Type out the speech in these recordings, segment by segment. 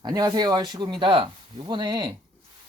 안녕하세요 시구입니다. 이번에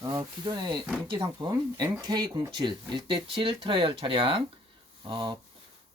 어, 기존의 인기 상품 MK07 1대7 트라이얼 차량 어,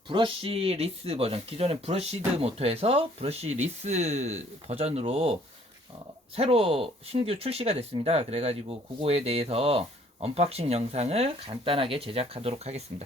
브러쉬 리스 버전 기존의 브러쉬드 모터에서 브러쉬 리스 버전으로 어, 새로 신규 출시가 됐습니다. 그래가지고 그거에 대해서 언박싱 영상을 간단하게 제작하도록 하겠습니다.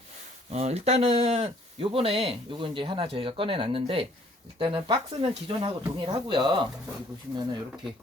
어, 일단은 요번에 요거 이제 하나 저희가 꺼내놨는데 일단은 박스는 기존하고 동일하고요. 여기 보시면은 이렇게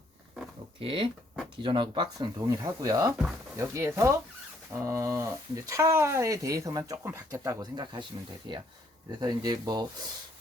이렇게 기존하고 박스는 동일하고요. 여기에서 어 이제 차에 대해서만 조금 바뀌었다고 생각하시면 되세요. 그래서 이제 뭐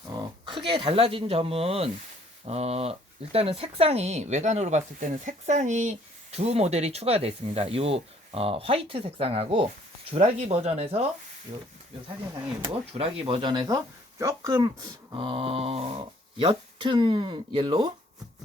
어, 크게 달라진 점은 어 일단은 색상이 외관으로 봤을 때는 색상이 두 모델이 추가됐습니다. 요 어, 화이트 색상하고 주라기 버전에서 요, 요 사진상에 이거 주라기 버전에서 조금 어 옅은 옐로우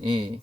예.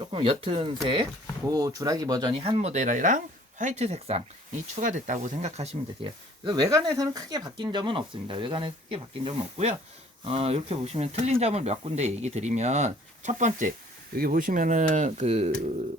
조금 옅은 색, 그 주라기 버전이 한 모델이랑 화이트 색상이 추가됐다고 생각하시면 되세요. 그래서 외관에서는 크게 바뀐 점은 없습니다. 외관에 크게 바뀐 점은 없고요. 어, 이렇게 보시면 틀린 점을 몇 군데 얘기 드리면 첫 번째 여기 보시면은 그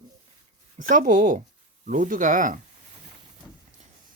서보 로드가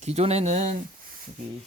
기존에는 여기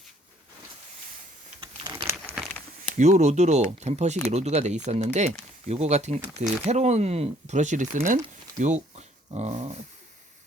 요 로드로 댐퍼식 로드가 돼 있었는데 요거 같은 그 새로운 브러쉬리스는 요 어,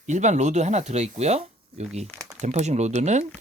일반 로드 하나 들어 있고요. 여기 댐퍼식 로드는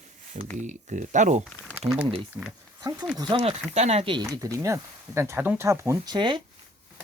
여기 그 따로 동봉돼 있습니다. 상품 구성을 간단하게 얘기 드리면 일단 자동차 본체에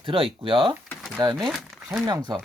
들어 있고요. 그 다음에 설명서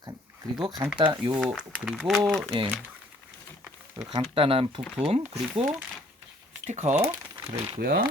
간- 그리고 간단 요 그리고 예그 간단한 부품 그리고 스티커 들어 있고요.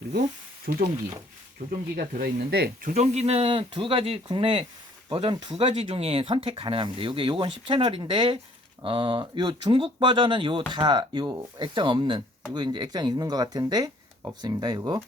그리고 조종기 조종기가 들어있는데 조종기는 두 가지 국내 버전 두 가지 중에 선택 가능합니다. 요게 요건 10채널인데 어요 중국 버전은 요다요 액정 없는 요거 이제 액정 있는 것 같은데 없습니다. 요거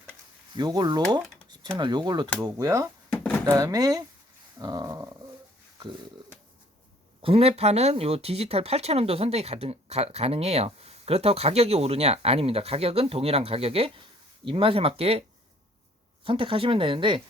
요걸로 10채널 요걸로 들어오고요. 그다음에 어그 국내판은 요 디지털 8채널도 선택이 가능, 가, 가능해요. 그렇다고 가격이 오르냐? 아닙니다. 가격은 동일한 가격에 입맛에 맞게 선택하시면 되는데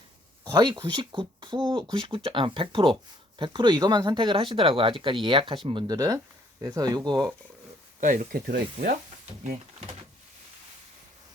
거의 99% 99. 아, 100% 100% 이것만 선택을 하시더라고요. 아직까지 예약하신 분들은. 그래서 요거가 이렇게 들어 있고요. 예.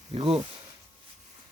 그리고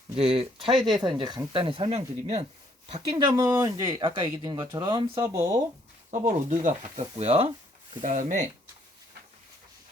이제 차에 대해서 이제 간단히 설명드리면 바뀐 점은 이제 아까 얘기 드린 것처럼 서버 서버 로드가 바뀌었고요. 그 다음에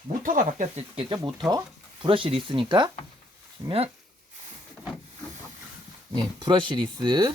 모터가 바뀌었겠죠? 모터 브러쉬 리스니까 보시면 예, 브러쉬 리스.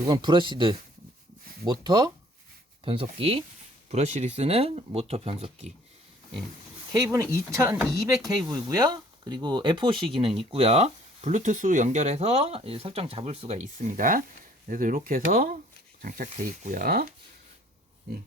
이건 브러쉬드 모터 변속기. 브러쉬 리스는 모터 변속기. 예. 케이블은 2200 케이블이고요. 그리고 FOC 기능 있고요. 블루투스 연결해서 예, 설정 잡을 수가 있습니다. 그래서 이렇게 해서 장착되어 있고요. 예.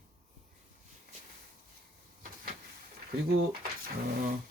그리고 어,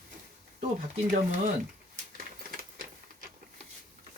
또 바뀐 점은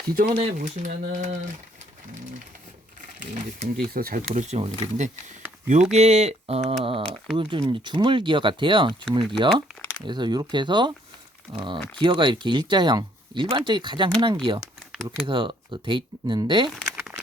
기존에 보시면은 음, 이제 경제 있어 잘 보일지 모르겠는데 요게 어 이건 좀 주물 기어 같아요. 주물 기어. 그래서 이렇게 해서 어 기어가 이렇게 일자형 일반적인 가장 흔한 기어. 이렇게 해서 돼 있는데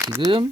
지금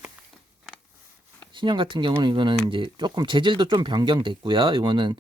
신형 같은 경우는 이거는 이제 조금 재질도 좀 변경됐고요. 이거는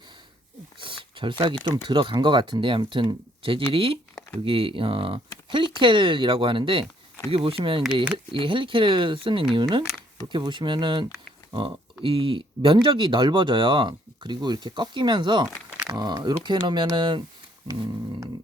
절삭이 좀 들어간 것 같은데 아무튼 재질이 여기 어 헬리켈이라고 하는데 여기 보시면 이제 헬- 이 헬리켈을 쓰는 이유는 이렇게 보시면은 어 이 면적이 넓어져요. 그리고 이렇게 꺾이면서 어 이렇게 해 놓으면은 음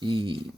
이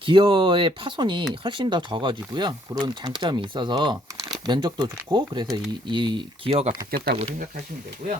기어의 파손이 훨씬 더 적어지고요. 그런 장점이 있어서 면적도 좋고 그래서 이, 이 기어가 바뀌었다고 생각하시면 되고요.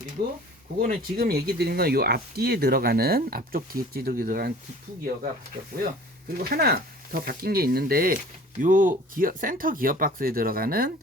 그리고 그거는 지금 얘기 드린 건요 앞뒤에 들어가는 앞쪽 뒤에 들어가는 디프 기어가 바뀌었고요. 그리고 하나 더 바뀐 게 있는데 요 기어 센터 기어 박스에 들어가는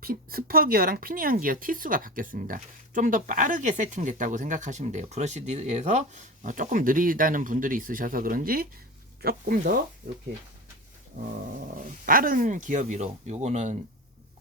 피- 스퍼 기어랑 피니언 기어 티수가 바뀌었습니다. 좀 더 빠르게 세팅됐다고 생각하시면 돼요. 브러쉬에서 어, 조금 느리다는 분들이 있으셔서 그런지 조금 더 이렇게 어, 빠른 기어비로 요거는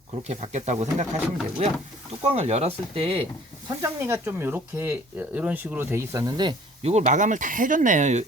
그렇게 바뀌었다고 생각하시면 되고요. 뚜껑을 열었을 때 선정리가 좀 이렇게 이런 식으로 돼 있었는데 요걸 마감을 다 해줬네요. 요,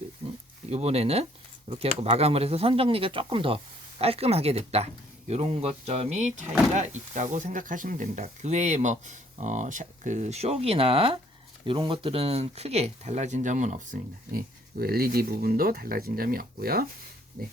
요번에는 이렇게 하고 마감을 해서 선정리가 조금 더 깔끔하게 됐다. 이런 것점이 차이가 있다고 생각하시면 됩니다. 그 외에 뭐, 어, 샤- 그 쇼기나 이런 것들은 크게 달라진 점은 없습니다. 예, 그 LED 부분도 달라진 점이 없고요. 네.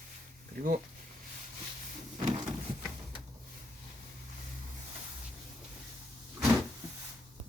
그리고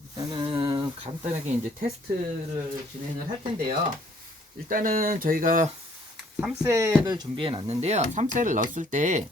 일단은 간단하게 이제 테스트를 진행을 할 텐데요. 일단은 저희가 3셀을 준비해 놨는데요. 3셀을 넣었을 때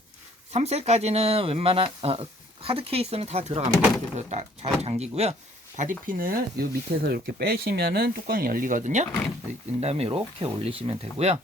3셀까지는 웬만한 어, 하드 케이스는 다 들어갑니다. 그래서 딱잘 잠기고요. 바디핀을 이 밑에서 이렇게 빼시면은 뚜껑이 열리거든요. 그 다음에 이렇게 올리시면 되고요.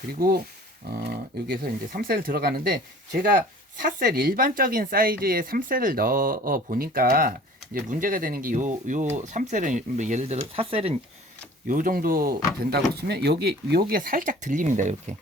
그리고 어, 여기서 이제 3셀 들어가는데 제가 4셀 일반적인 사이즈의 3셀을 넣어 보니까 이제 문제가 되는 게 요 요 3셀은 뭐 예를 들어 4셀은 요 정도 된다고 치면 여기 여기에 살짝 들립니다 이렇게.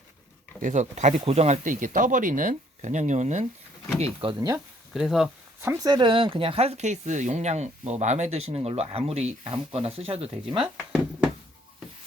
그래서 바디 고정할 때 이게 떠버리는 변형요는 이게 있거든요. 그래서 3셀은 그냥 하드 케이스 용량 뭐 마음에 드시는 걸로 아무리 아무거나 쓰셔도 되지만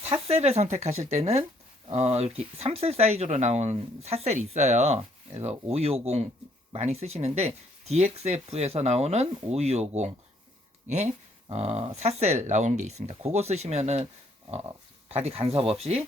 4셀을 선택하실 때는 어 이렇게 3셀 사이즈로 나온 4셀이 있어요. 그래서 5250 많이 쓰시는데 DXF에서 나오는 5250에 어, 4셀 나오는 게 있습니다. 그거 쓰시면은 어, 바디 간섭 없이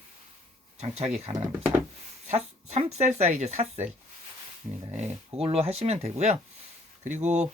장착이 가능합니다. 4, 3셀 사이즈 4셀입니다. 예, 그걸로 하시면 되고요. 그리고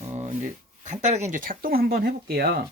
어, 이제 간단하게 이제 작동 한번 해볼게요.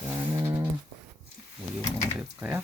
일단은 뭐 이용을 해볼까요?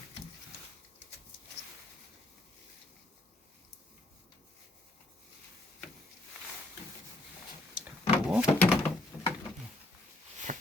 닫고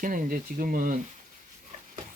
바퀴는 이제 지금은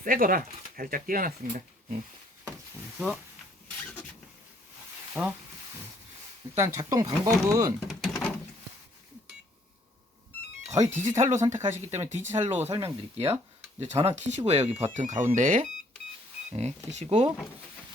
새 거라 살짝 띄어놨습니다. 예. 그래서 어, 일단 작동 방법은 거의 디지털로 선택하시기 때문에 디지털로 설명드릴게요. 이제 전원 키시고요. 여기 버튼 가운데 예, 키시고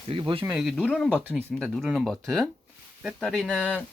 여기 보시면 여기 누르는 버튼이 있습니다. 누르는 버튼 배터리는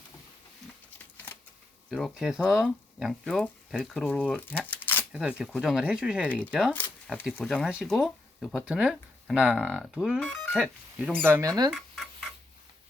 이렇게 해서 양쪽 벨크로로 하- 해서 이렇게 고정을 해 주셔야 되겠죠? 앞뒤 고정하시고 이 버튼을 하나 둘 셋 이 정도 하면은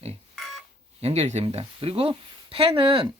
예, 연결이 됩니다. 그리고 펜은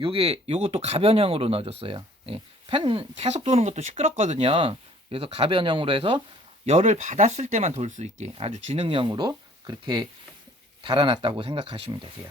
요게 요것도 가변형으로 넣어줬어요. 예, 펜 계속 도는 것도 시끄럽거든요. 그래서 가변형으로 해서 열을 받았을 때만 돌 수 있게 아주 지능형으로 그렇게 달아놨다고 생각하시면 되세요.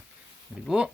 그리고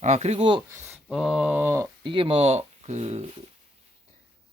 아 그리고 어 이게 뭐 그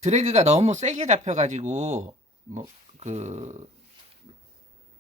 드래그가 너무 세게 잡혀가지고 뭐 그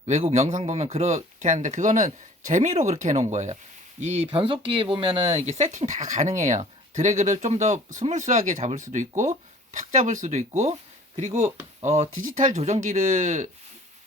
외국 영상 보면 그렇게 하는데 그거는 재미로 그렇게 해놓은 거예요. 이 변속기에 보면은 이게 세팅 다 가능해요. 드래그를 좀 더 스물스하게 잡을 수도 있고 팍 잡을 수도 있고 그리고 어 디지털 조정기를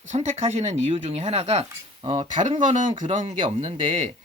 선택하시는 이유 중에 하나가 어 다른 거는 그런 게 없는데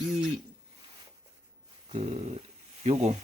이 그 요거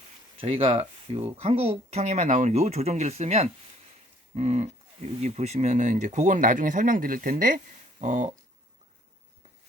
저희가 요 한국형에만 나오는 요 조종기를 쓰면 음 여기 보시면은 이제 그건 나중에 설명드릴 텐데 어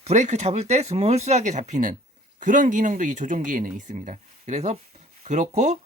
브레이크 잡을 때 스무스하게 잡히는 그런 기능도 이 조종기에는 있습니다. 그래서 그렇고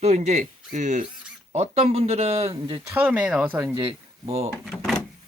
또 이제 그 어떤 분들은 이제 처음에 나와서 이제 뭐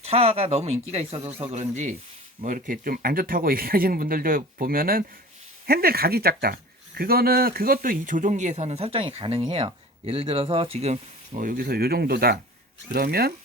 차가 너무 인기가 있어서 그런지 뭐 이렇게 좀 안 좋다고 얘기하시는 분들도 보면은 핸들 각이 작다. 그거는 그것도 이 조종기에서는 설정이 가능해요. 예를 들어서 지금 뭐 여기서 요 정도다. 그러면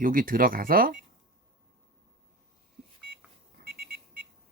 여기 들어가서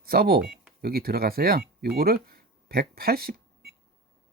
서버 여기 들어가서요. 요거를 180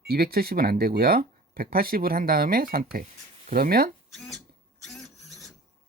270은 안 되고요. 180을 한 다음에 선택. 그러면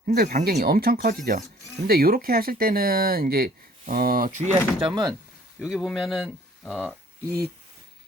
핸들 반경이 엄청 커지죠. 근데 이렇게 하실 때는 이제 어, 주의하실 점은 여기 보면은 어, 이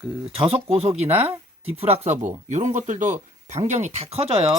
그 저속 고속이나 디프락 서브 이런 것들도 반경이 다 커져요.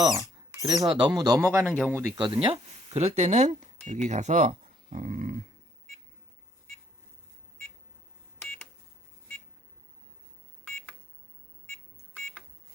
그래서 너무 넘어가는 경우도 있거든요. 그럴 때는 여기 가서 음,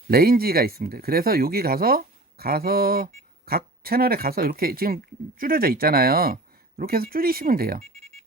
레인지가 있습니다. 그래서 여기 가서 가서 각 채널에 가서 이렇게 지금 줄여져 있잖아요. 이렇게 해서 줄이시면 돼요.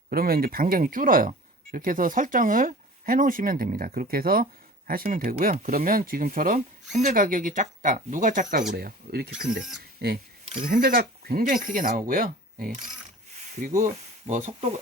그러면 이제 반경이 줄어요. 이렇게 해서 설정을 해 놓으시면 됩니다. 그렇게 해서 하시면 되고요. 그러면 지금처럼 핸들 가격이 작다. 누가 작다 그래요? 이렇게 큰데. 예. 그래서 핸들가 굉장히 크게 나오고요. 예. 그리고 뭐 속도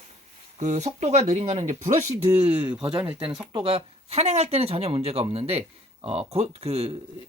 그 속도가 느린 거는 이제 브러시드 버전일 때는 속도가 산행할 때는 전혀 문제가 없는데 어그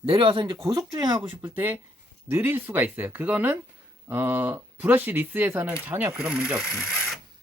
내려와서 이제 고속 주행하고 싶을 때 느릴 수가 있어요. 그거는 어 브러시 리스에서는 전혀 그런 문제 없습니다.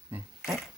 네. 어? 어?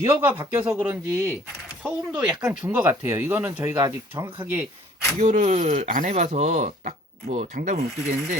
기어가 바뀌어서 그런지 소음도 약간 준 것 같아요. 이거는 저희가 아직 정확하게 비교를 안 해봐서 딱 뭐 장담을 못 드리겠는데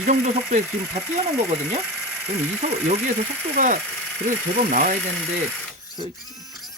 이 정도 속도에 지금 다 뛰어놓은 거거든요. 그럼 이 소, 여기에서 속도가 그래도 제법 나와야 되는데 그,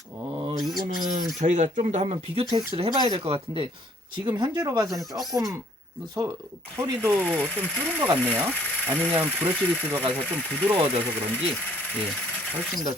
어 이거는 저희가 좀 더 한번 비교 테스트를 해봐야 될 것 같은데 지금 현재로 봐서는 조금 소, 소리도 좀 줄은 것 같네요. 아니면 브러쉬 리스가 가서 좀 부드러워져서 그런지 예, 훨씬 더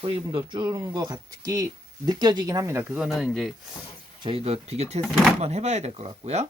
소리도 줄은 것 같기 느껴지긴 합니다. 그거는 이제 저희도 비교 테스트 한번 해봐야 될 것 같고요.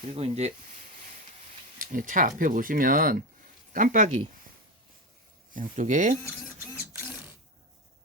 그리고 이제 예, 차 앞에 보시면 깜빡이 양쪽에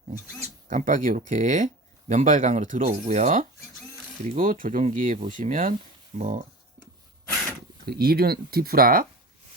음, 깜빡이 이렇게 면발강으로 들어오고요. 그리고 조종기에 보시면 뭐 그 이륜 디프락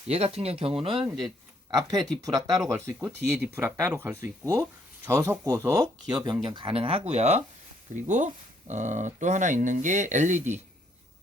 얘 같은 경우는 이제 앞에 디프락 따로 걸 수 있고 뒤에 디프락 따로 걸수 있고 저속 고속 기어 변경 가능하고요. 그리고 어, 또 하나 있는 게 LED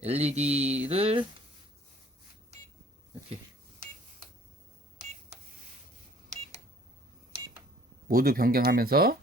LED를 이렇게 모두 변경하면서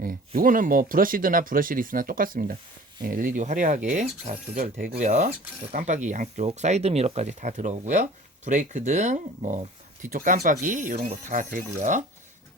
예, 요거는 뭐 브러시드나 브러시리스나 똑같습니다. 예, LED 화려하게 다 조절되고요. 또 깜빡이 양쪽 사이드 미러까지 다 들어오고요. 브레이크 등, 뭐 뒤쪽 깜빡이 이런 거 다 되고요.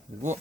그리고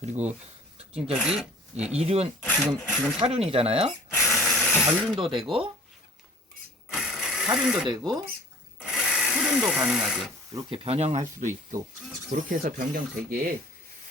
그리고 특징적이 예, 이륜 지금 지금 사륜이잖아요. 전륜도 되고 사륜도 되고 후륜도 가능하게 이렇게 변형할 수도 있고 그렇게 해서 변경되게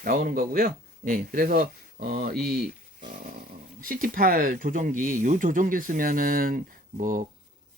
나오는 거고요. 예, 그래서 어, 이 어, CT8 조종기 요 조종기 쓰면은 뭐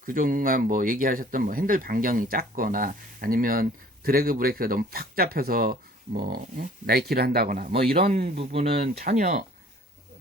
그동안 뭐 얘기하셨던 뭐 핸들 반경이 작거나 아니면 드래그 브레이크가 너무 팍 잡혀서 뭐 응? 나이키를 한다거나 뭐 이런 부분은 전혀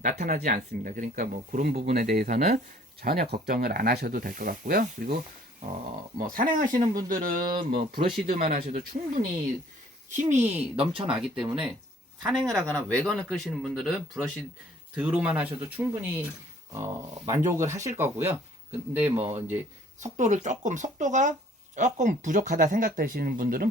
나타나지 않습니다. 그러니까 뭐 그런 부분에 대해서는 전혀 걱정을 안 하셔도 될 것 같고요. 그리고 어 뭐 산행하시는 분들은 뭐 브러시드만 하셔도 충분히 힘이 넘쳐나기 때문에 산행을 하거나 외건을 끄시는 분들은 브러시드로만 하셔도 충분히 어 만족을 하실 거고요. 근데 뭐 이제 속도를 조금 속도가 조금 부족하다 생각되시는 분들은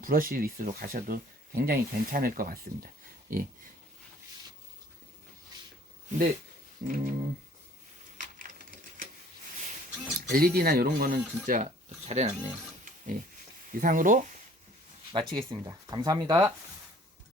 브러시 리스로 가셔도 굉장히 괜찮을 것 같습니다. 예. 근데 음, LED나 이런 거는 진짜 잘 해놨네요. 예. 이상으로 마치겠습니다. 감사합니다.